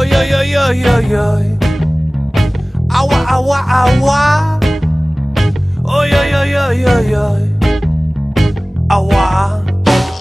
Oj, oj, oj, oj, oj, oj. Ała, ała, ała. Oj, oj, oj, oj, oj, oj. Ała.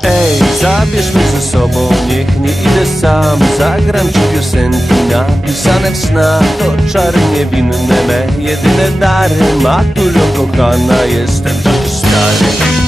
Ej, zabierz mnie ze sobą, niech nie idę sam Zagram ci piosenki napisane w snach To czary niewinne me jedyne dary Matulo kochana, jestem taki stary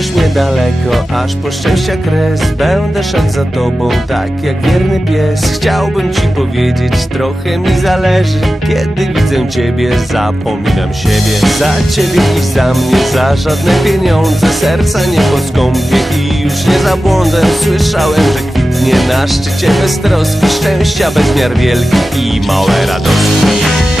daleko, aż po szczęścia kres. Będę szedł za tobą, tak jak wierny pies. Chciałbym ci powiedzieć, trochę mi zależy. Kiedy widzę ciebie, zapominam siebie. Za ciebie i za mnie, za żadne pieniądze. Serca nie poskąpię i już nie zabłądzę. Słyszałem, że kwitnie na szczycie bez troski Szczęścia bezmiar wielki i małe radostki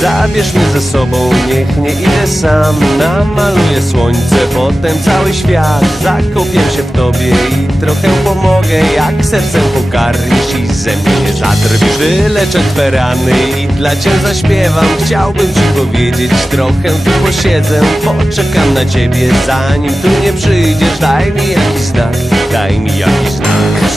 zabierz mnie ze sobą, niech nie idę sam. Namaluję słońce, potem cały świat. Zakopię się w tobie i trochę pomogę. Jak sercem pokarmisz i ze mnie nie zadrwisz Wyleczę twe rany i dla cię zaśpiewam. Chciałbym ci powiedzieć, trochę tu posiedzę. Poczekam na ciebie, zanim tu nie przyjdziesz. Daj mi jakiś znak, daj mi jakiś znak.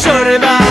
Szoryba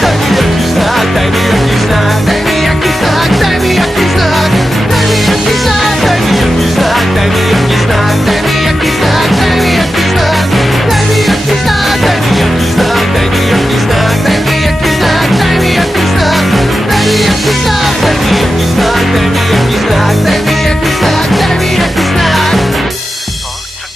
daj mi jakiś znak, daj mi jakiś znak, daj mi jakiś znak, daj mi jakiś znak, daj mi jakiś znak, daj mi jakiś znak, daj mi jakiś znak, daj mi jakiś znak, daj mi jakiś znak, daj mi jakiś znak, daj mi jakiś znak, daj mi jakiś znak, daj mi jakiś znak, daj mi jakiś znak, daj mi jakiś znak, daj mi jakiś znak, daj mi jakiś znak, daj mi jakiś znak, daj mi jakiś znak.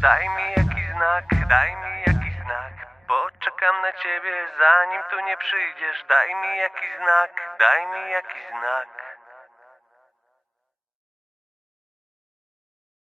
Daj mi jakiś znak, daj mi jakiś. Poczekam na ciebie, zanim tu nie przyjdziesz. Daj mi jakiś znak, daj mi jakiś znak.